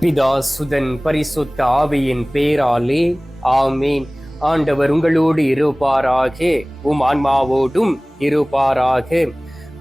பிதா சுதன் பரிசுத்த ஆவியின் பேராலே ஆமீன். ஆண்டவர் உங்களோடு இருப்பாராக உம் ஆன்மாவோடும் இருப்பாராக.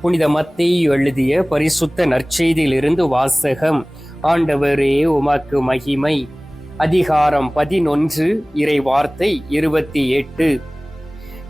புனித மத்தேயு எழுதிய பரிசுத்த நற்செய்தியிலிருந்து வாசகம் ஆண்டவரே உமக்கு மகிமை. அதிகாரம் பதினொன்று இறை வார்த்தை இருபத்தி எட்டு.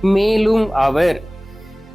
மேலும் அவர்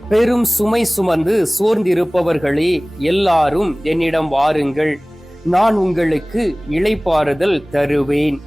பெரும் சுமை சுமந்து சோர்ந்திருப்பவர்களே எல்லாரும் என்னிடம் வாருங்கள். நான் உங்களுக்கு இளைப்பாறுதல் தருவேன்.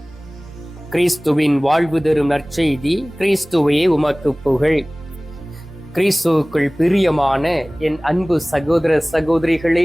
கிறிஸ்துவின் வாழ்வு தரும் நற்செய்தி கிறிஸ்துவையே உமக்கு புகழ். கிறிஸ்துவுக்குள் பிரியமான என் அன்பு சகோதர சகோதரிகளே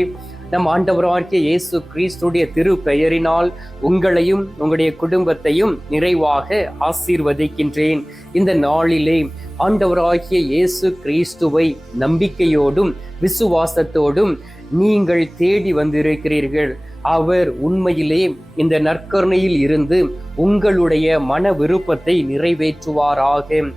நம் ஆண்டவராகிய இயேசு கிறிஸ்துடைய திரு பெயரினால் உங்களையும் உங்களுடைய குடும்பத்தையும் நிறைவாக ஆசீர்வதிக்கின்றேன். இந்த நாளிலே ஆண்டவராகிய இயேசு கிறிஸ்துவை நம்பிக்கையோடும் விசுவாசத்தோடும் நீங்கள் தேடி வந்திருக்கிறீர்கள். அவர் உண்மையிலே இந்த நற்கருணையில் இருந்து உங்களுடைய மன விருப்பத்தை நிறைவேற்றுவாராக.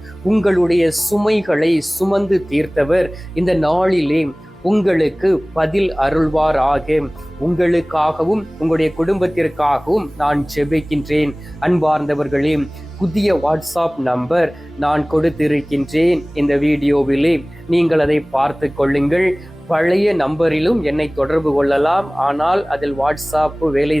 உங்களுடைய சுமைகளை சுமந்து தீர்த்தவர் இந்த நாளிலே உங்களுக்கு பதில் அருள்வாராக. உங்களுக்காகவும் உங்களுடைய குடும்பத்திற்காகவும் நான் ஜெபிக்கின்றேன். அன்பார்ந்தவர்களே புதிய வாட்ஸ்அப் நம்பர் நான் கொடுத்திருக்கின்றேன். இந்த வீடியோவிலே நீங்கள் அதை பார்த்து கொள்ளுங்கள். பழைய நம்பரிலும் என்னை தொடர்பு கொள்ளலாம். ஆனால் அதில் வாட்ஸ்அப் வேலை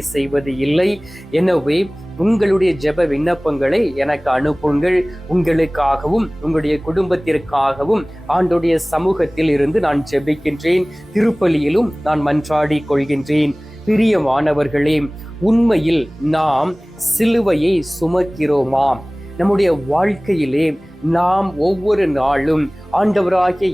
செய்வது இல்லை. எனவே உங்களுடைய ஜெப விண்ணப்பங்களை எனக்கு அனுப்புங்கள். உங்களுக்காகவும் உங்களுடைய குடும்பத்திற்காகவும் ஆண்டுடைய சமூகத்தில் இருந்து நான் ஜெபிக்கின்றேன். திருப்பலியிலும் நான் மன்றாடி கொள்கின்றேன். பிரியமானவர்களே உண்மையில் நாம் சிலுவையை சுமக்கிறோமா? நம்முடைய வாழ்க்கையிலே நாம் ஒவ்வொரு நாளும் ஆண்டவராகிய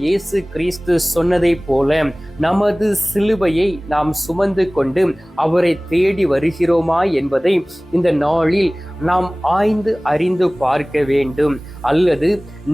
இயேசு கிறிஸ்து சொன்னதை போல நமது சிலுவையை நாம் சுமந்து கொண்டு அவரை தேடி வருகிறோமா என்பதை இந்த நாளில் நாம் ஆய்ந்து அறிந்து பார்க்க வேண்டும். அல்லது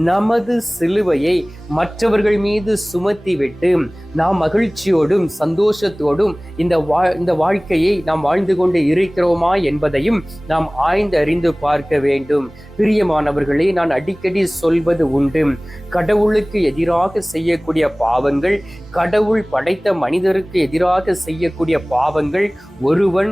நமது சிலுவையை மற்றவர்கள் மீது சுமத்திவிட்டு நாம் மகிழ்ச்சியோடும் சந்தோஷத்தோடும் இந்த வா இந்த வாழ்க்கையை நாம் வாழ்ந்து கொண்டு இருக்கிறோமா என்பதையும் நாம் ஆய்ந்து அறிந்து பார்க்க வேண்டும். பிரியமானவர்களே நான் அடிக்கடி சொல்வது உண்டு. கடவுள் கடவுளுக்கு எதிராக செய்யக்கூடிய பாவங்கள் கடவுள் படைத்த மனிதருக்கு எதிராக செய்யக்கூடிய பாவங்கள் ஒருவன்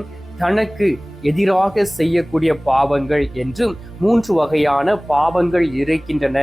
தனக்கு எதிராக செய்யக்கூடிய பாவங்கள் என்றும் மூன்று வகையான பாவங்கள் இருக்கின்றன.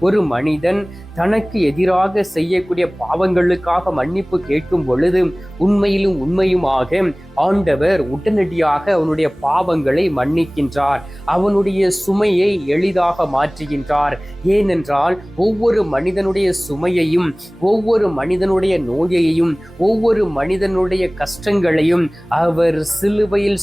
ஒரு மனிதன் தனக்கு எதிராக செய்யக்கூடிய பாவங்களுக்காக மன்னிப்பு கேட்கும் பொழுது உண்மையிலும் உண்மையுமாக ஆண்டவர் உடனடியாக அவனுடைய பாவங்களை மன்னிக்கின்றார். அவனுடைய சுமையை எளிதாக மாற்றுகின்றார். ஏனென்றால் ஒவ்வொரு மனிதனுடைய சுமையையும் ஒவ்வொரு மனிதனுடைய நோயையும் ஒவ்வொரு மனிதனுடைய கஷ்டங்களையும் அவர் சிலுவையில்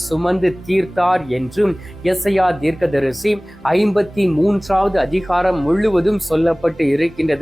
சுமந்து தீர்த்தார் என்றும் எசையா தீர்க்கதரிசி ஐம்பத்தி மூன்றாவது அதிகாரம் முழுவதும் சொல்லப்பட்டு இருக்கின்றது.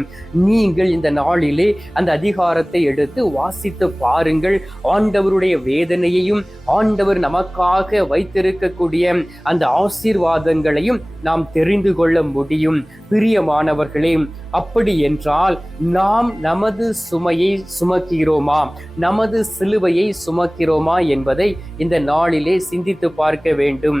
நீங்கள் இந்த நாளிலே அந்த அதிகாரத்தை எடுத்து வாசித்து பாருங்கள். ஆண்டவருடைய வேதனையையும் ஆண்டவர் நமக்காக வைத்திருக்கக்கூடிய அந்த ஆசீர்வாதங்களையும் நாம் தெரிந்து கொள்ள முடியும். பிரியமானவர்களே அப்படி என்றால் நாம் நமது சுமையை சுமக்கிறோமா? நமது சிலுவையை சுமக்கிறோமா என்பதை இந்த நாளிலே சிந்தித்து பார்க்க வேண்டும்.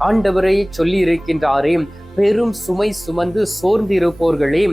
ஆண்டவரை சொல்லி இருக்கின்றாரே பெரும் சுமை சுமந்து சோர்ந்திருப்போர்களே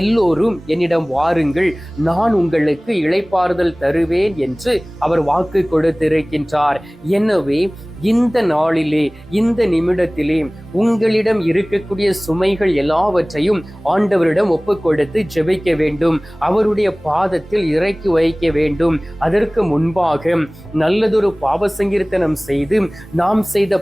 எல்லோரும் என்னிடம் வாருங்கள். நான் உங்களுக்கு இழைப்பாறுதல் தருவேன் என்று அவர் வாக்கு கொடுத்திருக்கின்றார். எனவே இந்த நாளிலே இந்த நிமிடத்திலே உங்களிடம் இருக்கக்கூடிய சுமைகள் எல்லாவற்றையும் ஆண்டவரிடம் ஒப்பு கொடுத்து ஜெபிக்க வேண்டும். அவருடைய பாதத்தில் இறக்கி வைக்க வேண்டும். அதற்கு முன்பாக நல்லதொரு பாவ சங்கீர்த்தனம் செய்து நாம் செய்த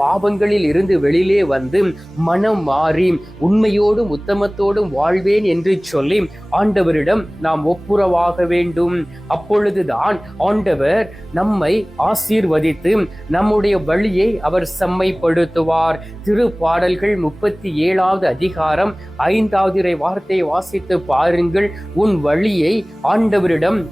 பாவங்களில் இருந்து வெளியிலே வந்து மனம் மாறி உண்மையோடும் உத்தமத்தோடும் வாழ்வேன் என்று சொல்லி ஆண்டவரிடம் நாம் ஒப்புரவாக வேண்டும். அப்பொழுதுதான் ஆண்டவர் நம்மை ஆசீர்வதித்து நம்முடைய வழியை அவர் செம்மைப்படுத்துவார். திரு பாடல்கள் முப்பத்தி ஏழாவது அதிகாரம் ஐந்தாவது வார்த்தையை வாசித்து பாருங்கள். உன் வழியை ஆண்டவரிடம்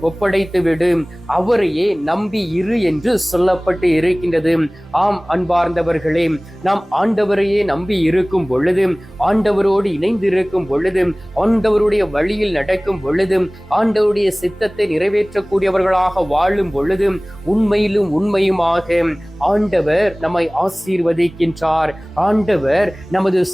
ஒப்படைத்து விடு அவரையே நம்பி இரு என்று சொல்லப்பட்டு இருக்கின்றது. ஆம் அன்பார்ந்தவர்களே நாம் ஆண்டவரையே நம்பி இருக்கும் பொழுது ஆண்டவரோடு இணைந்து இருக்கும் பொழுது ஆண்டவருடைய வழியில் நடக்கும் பொழுது ஆண்டவருடைய சித்தத்தை நிறைவேற்றக்கூடியவர்களாக வாழும் பொழுது உண்மையிலும் உண்மையுமாக ஆண்டவர் நம்மை ஆசீர்வதிக்கின்றார். ஆண்டவர் நமது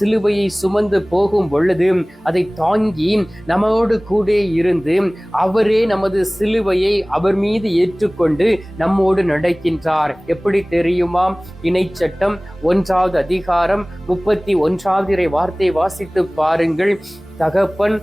சிலுவையை சுமந்து போகும் பொழுது அதை தாங்கி நம்மோடு கூட இருந்து அவரே நமது சிலுவையை அவர் மீது ஏற்றுக்கொண்டு நம்மோடு நடக்கின்றார். எப்படி தெரியுமா? இணைச்சட்டம் ஒன்றாவது அதிகாரம் முப்பத்தி ஒன்றாவது வார்த்தை வாசித்து பாருங்கள். தகப்பன்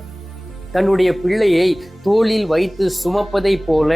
தன்னுடைய பிள்ளையை தோளில் வைத்து சுமப்பதை போல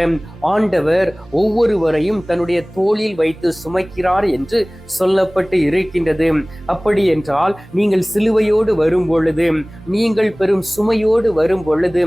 ஆண்டவர் ஒவ்வொருவரையும் தன்னுடைய தோளில் வைத்து சுமக்கிறார் என்று சொல்லப்பட்டு இருக்கின்றது. அப்படி என்றால் நீங்கள் சிலுவையோடு வரும் பொழுது நீங்கள் பெரும் சுமையோடு வரும் பொழுது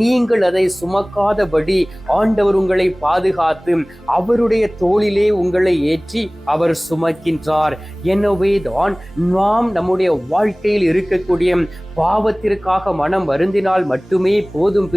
நீங்கள் அதை சுமக்காதபடி ஆண்டவர் உங்களை பாதுகாத்து அவருடைய தோளிலே உங்களை ஏற்றி அவர் சுமக்கின்றார். எனவே தான் நாம் நம்முடைய வாழ்க்கையில் இருக்கக்கூடிய பாவத்திற்காக மனம் வருந்தினால் மட்டுமே போதும்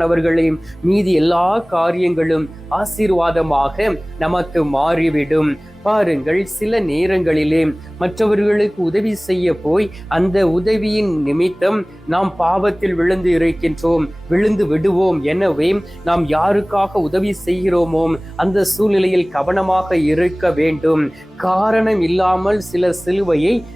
பிரியமானவர்களே மீதி எல்லா காரியங்களும் ஆசீர்வாதமாக நமக்கு மாறிவிடும். பாருங்கள் சில நேரங்களிலே மற்றவர்களுக்கு உதவி செய்ய போய் அந்த உதவியின் நிமித்தம் நாம் பாவத்தில் விழுந்து இருக்கின்றோம் விழுந்து விடுவோம் எனவே நாம் யாருக்காக உதவி செய்கிறோமோ அந்த சூழ்நிலையில் கவனமாக இருக்க வேண்டும். காரணம் இல்லாமல் சில சிலுவையை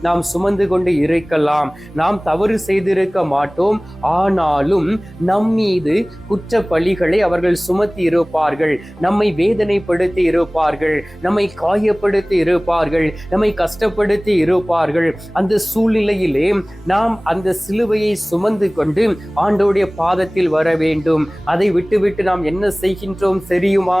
நாம் சுமந்து கொண்டு இருக்கலாம். நாம் தவறு செய்திருக்க மாட்டோம். ஆனாலும் நம் மீது குற்ற பழிகளை அவர்கள் சுமத்தி இருப்பார்கள். நம்மை வேதனைப்படுத்தி இருப்பார்கள். நம்மை காயப்படுத்தி இருப்பார்கள். நம்மை கஷ்டப்படுத்தி இருப்பார்கள். அந்த சூழ்நிலையிலே நாம் அந்த சிலுவையை சுமந்து கொண்டு ஆண்டோடைய பாதத்தில் வர வேண்டும். அதை விட்டுவிட்டு நாம் என்ன செய்கின்றோம் தெரியுமா?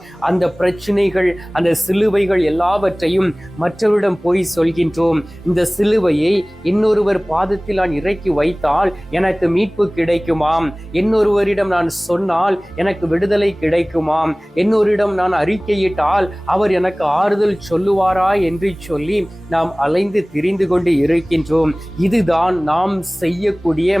அந்த பிரச்சனைகள் அந்த சிலுவைகள் எல்லாவற்றையும் மற்றவரிடம் போய் சொல்கின்றோம். இந்த சிலுவையை இன்னொருவர் பாதத்தில் நான் இறக்கி வைத்தால் எனக்கு மீட்பு கிடைக்குமாம். இன்னொருவரிடம் நான் சொன்னால் எனக்கு விடுதலை கிடைக்குமாம். இன்னொருடம் நான் அறிக்கையிட்டால் அவர் எனக்கு ஆறுதல் சொல்லுவாரா என்று சொல்லி நாம் அலைந்து திரிந்து கொண்டு இருக்கின்றோம். இதுதான் நாம் செய்யக்கூடிய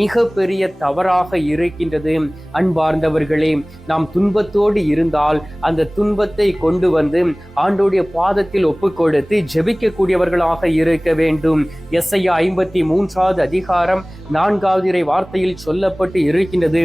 மிக பெரிய தவறாக இருக்கின்றது. அன்பார்ந்தவர்களே நாம் துன்பத்தோடு இருந்தால் அந்த துன்பத்தை கொண்டு வந்து ஆண்டோடைய பாதத்தில் ஒப்பு கொடுத்து ஜெபிக்கக்கூடியவர்களாக இருக்க வேண்டும். எஸ்ஐயா ஐம்பத்தி மூன்றாவது அதிகாரம் நான்காவது வார்த்தையில் சொல்லப்பட்டு இருக்கின்றது.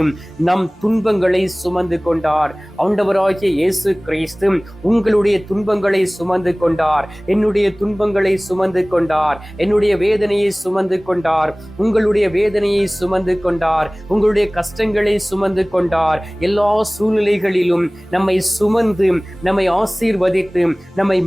நம் துன்பங்களை சுமந்து கொண்டார். ஆண்டவராகிய இயேசு கிறிஸ்து உங்களுடைய துன்பங்களை சுமந்து கொண்டார். என்னுடைய துன்பங்களை சுமந்து கொண்டார். என்னுடைய வேதனையை சுமந்து கொண்டார். உங்களுடைய வேதனையை சுமந்து கொண்டார். உங்களுடைய கஷ்டங்களை சுமந்து கொண்டார். எல்லா சூழ்நிலைகளிலும் நம்மை சுமந்து நம்மை ஆசீர்வதித்து நம்மை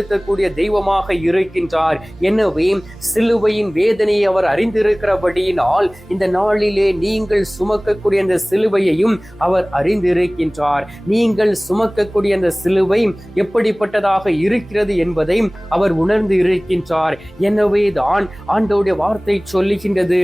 மேன்மைப்படுத்தக்கூடிய தெய்வமாக இருக்கின்றார். எனவே சிலுவையின் வேதனையை அவர் அறிந்திருக்கிறபடியினால் இந்த நாளிலே நீங்கள் சுமக்கக்கூடிய அந்த சிலுவையையும் அவர் அறிந்திருக்கின்றார். நீங்கள் சுமக்கக்கூடிய அந்த சிலுவை எப்படிப்பட்டதாக இருக்கிறது என்பதை அவர் உணர்ந்து இருக்கின்றார் எனவே தான் ஆண்டோடைய வார்த்தை சொல்லுகின்றது.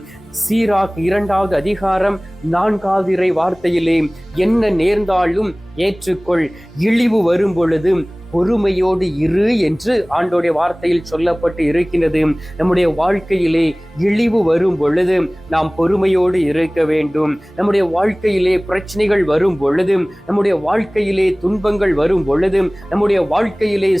சீராக் இரண்டாவது அதிகாரம் நான்காவது இறை வார்த்தையிலே என்ன நேர்ந்தாலும் ஏற்றுக்கொள் இழிவு வரும் பொழுது பொறுமையோடு இரு என்று ஆண்டோடைய வார்த்தையில் சொல்லப்பட்டு இருக்கின்றது. நம்முடைய வாழ்க்கையிலே இழிவு வரும் பொழுது நாம் பொறுமையோடு இருக்க வேண்டும். நம்முடைய வாழ்க்கையிலே பிரச்சனைகள் வரும் பொழுது நம்முடைய வாழ்க்கையிலே துன்பங்கள் வரும் பொழுது நம்முடைய வாழ்க்கையிலே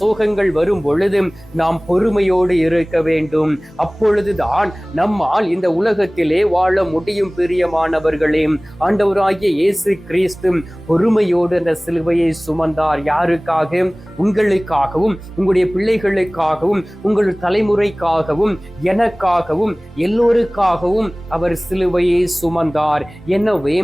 சோகங்கள் வரும் பொழுது நாம் பொறுமையோடு இருக்க வேண்டும். அப்பொழுதுதான் நம்மால் இந்த உலகத்திலே வாழ முடியும் பிரியமானவர்களே. ஆண்டவராகிய இயேசு கிறிஸ்து பொறுமையோடு அந்த சிலுவையை சுமந்தார். யாருக்காக? உங்களுக்காகவும் உங்களுடைய பிள்ளைகளுக்காகவும் உங்கள் தலைமுறைக்காகவும் எனக்காகவும் எல்லோருக்காகவும் அவர் சிலுவையை சுமந்தார். எனவே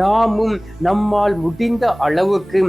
நாமும் நம்மால் முடிந்த அளவுக்கு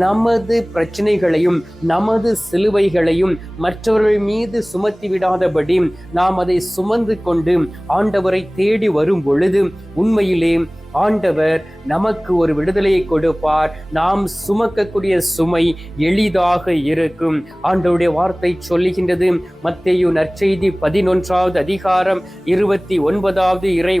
நமது பிரச்சனைகளையும் நமது சிலுவைகளையும் மற்றவர்கள் மீது சுமத்தி விடாதபடி நாம் அதை சுமந்து கொண்டு ஆண்டவரை தேடி வரும் பொழுது உண்மையிலே ஆண்டவர் நமக்கு ஒரு விடுதலையை கொடுப்பார். நாம் சுமக்கக்கூடிய சுமை எளிதாக இருக்கும். ஆண்டவருடைய வார்த்தை சொல்லுகின்றது. மத்தேயு நற்செய்தி பதினொன்றாவது அதிகாரம் இருபத்தி ஒன்பதாவது இறை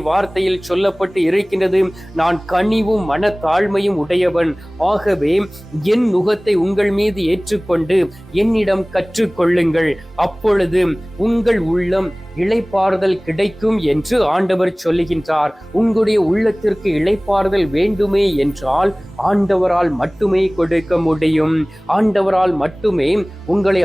வார்த்தையில் சொல்லப்பட்டு இருக்கின்றது. நான் கனிவும் மனத்தாழ்மையும் உடையவன். ஆகவே என் நுகத்தை உங்கள் மீது ஏற்றுக்கொண்டு என்னிடம் கற்றுக்கொள்ளுங்கள். அப்பொழுது உங்கள் உள்ளம் இழைப்பாறுதல் கிடைக்கும் என்று ஆண்டவர் சொல்லுகின்றார். உங்களுடைய உள்ளத்திற்கு இழைப்பாறுதல் வேண்டுமே என்றால் ஆண்டவரால் மட்டுமே கொடுக்க முடியும். ஆண்டவரால் மட்டுமே உங்களை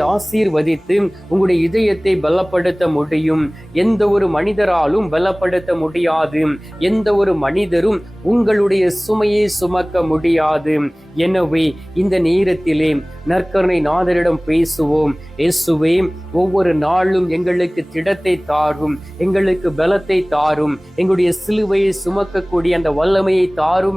ஆசீர்வதித்து உங்களுடைய இதயத்தை பலப்படுத்த முடியும். எந்த ஒரு மனிதராலும் பலப்படுத்த முடியாது. எந்த ஒரு மனிதரும் உங்களுடைய சுமையை சுமக்க முடியாது. எனவே இந்த நேரத்திலே நற்கருணை நாதரிடம் பேசுவோம். இயேசுவே ஒவ்வொரு நாளும் எங்களுக்கு திடத்தை தாரும் எங்களுக்கு பலத்தை தாரும் எங்களுடைய சிலுவையை சுமக்கக்கூடிய அந்த வல்லமையை தாரும்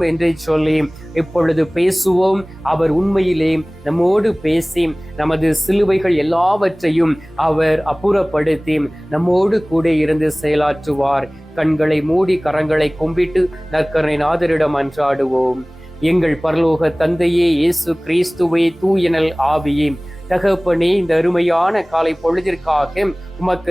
என்று சொல்லி இப்பொழுது பேசுவோம். அவர் உண்மையிலே நம்மோடு பேசி நமது சிலுவைகள் எல்லாவற்றையும் அவர் அப்புறப்படுத்தி நம்மோடு கூட இருந்து செயலாற்றுவார். கண்களை மூடி கரங்களை கும்பிட்டு நற்கரை நாதரிடம் அன்றாடுவோம். எங்கள் பரலோக தந்தையே இயேசு கிறிஸ்துவே தூயனல் ஆவியே. தகப்பனே இந்த அருமையான காலை பொழுதிற்காக உமக்கு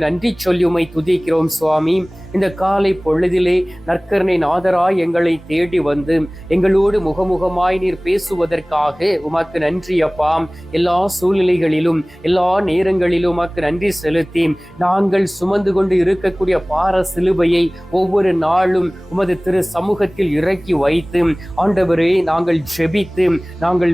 நன்றி சொல்லி உமை துதிக்கிறோம் சுவாமி. இந்த காலை பொழுதிலே நற்கரணை நாதராய் எங்களை தேடி வந்து எங்களோடு முகமுகமாய் நீர் பேசுவதற்காக உமக்கு நன்றி அப்பா. எல்லா சூழ்நிலைகளிலும் எல்லா நேரங்களிலும் உமக்கு நன்றி செலுத்தி நாங்கள் சுமந்து கொண்டு இருக்கக்கூடிய பார சிலுவையை ஒவ்வொரு நாளும் உமது திரு சமூகத்தில் இறக்கி வைத்து ஆண்டவரே நாங்கள் ஜெபித்து நாங்கள்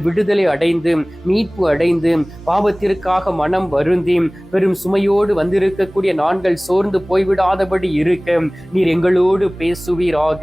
விடுதலை அடைந்து மீட்பு அடைந்து பாவத்திற்காக மனம் வருந்தி பெரும் சுமையோடு வந்து வந்திருக்கக்கூடிய நாங்கள் சோர்ந்து போய்விடாதபடி இருக்க. நீர் எங்களோடு பேசுவீராக.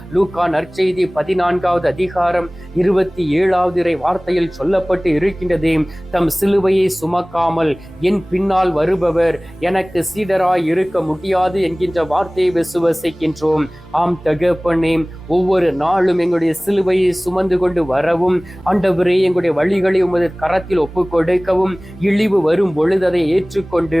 லூக்கா நற்செய்தி பதினான்காவது அதிகாரம் இருபத்தி ஏழாவது இறை வார்த்தையில் சொல்லப்பட்டு இருக்கின்றது. தம் சிலுவையை சுமக்காமல் என் பின்னால் வருபவர். எனக்கு சீடராய் இருக்க முடியாது என்கின்ற வார்த்தையை விசுவசிக்கின்றோம் ஆம் தகப்பனே ஒவ்வொரு நாளும் எங்களுடைய சிலுவையை சுமந்து கொண்டு வரவும் ஆண்டவரே எங்களுடைய வழிகளை உமது கரத்தில் ஒப்புக் கொடுக்கவும் இழிவு வரும் பொழுது அதை ஏற்றுக்கொண்டு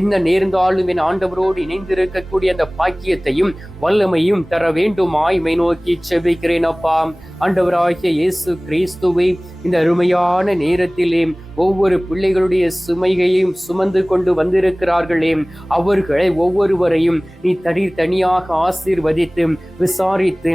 என்ன நேர்ந்தாலும் என் ஆண்டவரோடு இணைந்திருக்கக்கூடிய அந்த பாக்கியத்தையும் வல்லமையும் தர வேண்டுமாய் மை நோக்கி செவிக்கிறேன் அப்பா. ஆண்டவராகிய இயேசு கிறிஸ்துவை இந்த அருமையான நேரத்திலே ஒவ்வொரு பிள்ளைகளுடைய சுமைகையும் சுமந்து கொண்டு வந்திருக்கிறார்களே. அவர்களை ஒவ்வொருவரையும் நீ தனி தனியாக ஆசீர்வதித்து விசாரித்து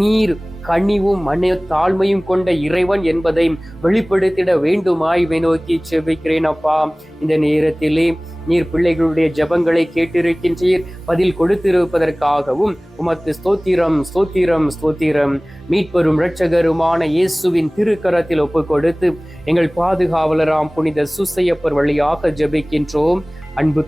நீர் கனிவும் மன தாழ்மையும் கொண்ட இறைவன் என்பதை வெளிப்படுத்திட வேண்டுமாய் நோக்கி செபிக்கிறேன் அப்பா. இந்த நேரத்திலே நீர் பிள்ளைகளுடைய ஜபங்களை கேட்டிருக்கின்றீர். பதில் கொடுத்திருப்பதற்காகவும் உமக்கு ஸ்தோத்திரம் ஸ்தோத்திரம் ஸ்தோத்திரம். மீட்பெரும் இரட்சகருமான இயேசுவின் திருக்கரத்தில் ஒப்பு கொடுத்து எங்கள் பாதுகாவலராம் புனித சுசையப்பர் வழியாக ஜெபிக்கின்றோம். அன்பு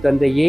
தந்தையே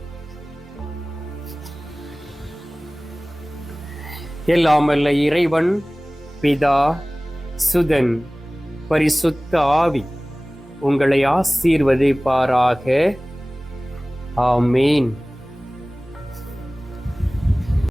எல்லாமல்ல இறைவன் பிதா சுதன் பரிசுத்த ஆவி உங்களை ஆசீர்வதிப்பாராக. ஆமீன்.